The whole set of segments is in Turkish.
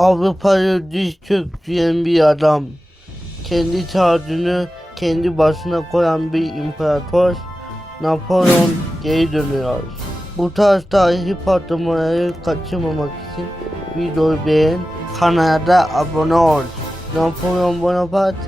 Avrupa'yı diz çöktüren bir adam. Kendi tacını kendi başına koyan bir imparator Napolyon geri dönüyor. Bu tarz tarihi patlamaları kaçırmamak için videoyu beğen, kanala abone ol. Napolyon Bonaparte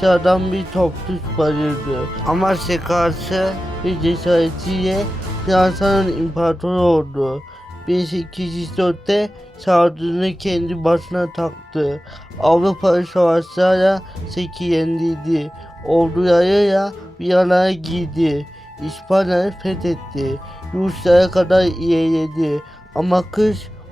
sıradan bir topçu bayıldı. Ama sekası ve cesaretiyle Fransa'nın imparatoru oldu. 1804'te sağduyunu kendi başına taktı. Avrupa savaşlarla Seki yenildi. Ordularıyla bir araya girdi. İspanya'yı fethetti. Ruslara kadar ilerledi. Ama kış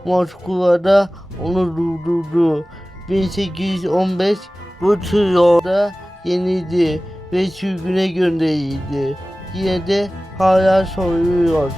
Moskova'da onu durdurdu. 1815 bu tür yolda yenildi ve sürgüne gönderildi. Yine de hala soruyor.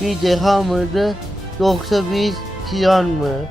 Bir deha mıydı yoksa bir tiran mı?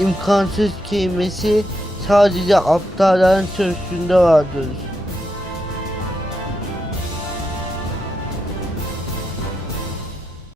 İmkansız kelimesi sadece aptalların sözünde vardır.